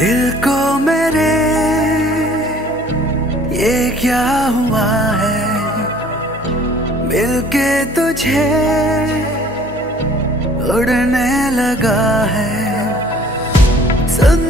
दिल को मेरे ये क्या हुआ है? मिलके तुझे उड़ने लगा है। सुनता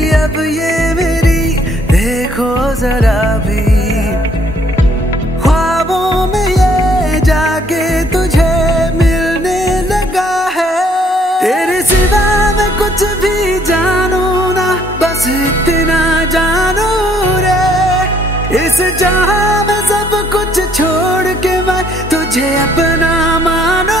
इस जहाँ में सब कुछ छोड़ के मैं तुझे अपना मानू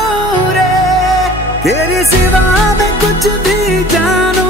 रे। तेरे सिवा में कुछ भी जानू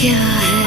क्या है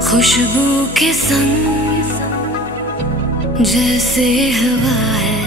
खुशबू के संग जैसे हवा है।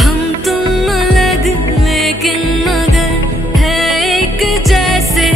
हम तुम अलग, लेकिन मगर है एक जैसे।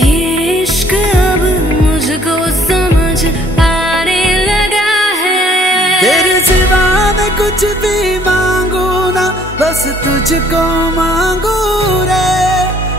ये इश्क अब मुझको समझ आने लगा है। तेरे सिवा मैं कुछ भी मांगू ना, बस तुझको मांगू रे।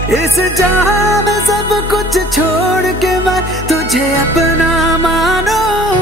इस जहाँ में सब कुछ छोड़ के मैं तुझे अपना मानू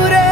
रे।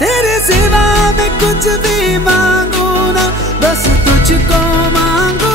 तेरे सिवा में कुछ भी मांगू ना, बस तुझको मांगू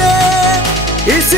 रे। इस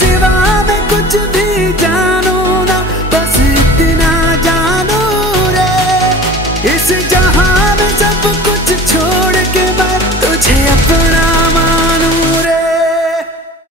सिवा में कुछ भी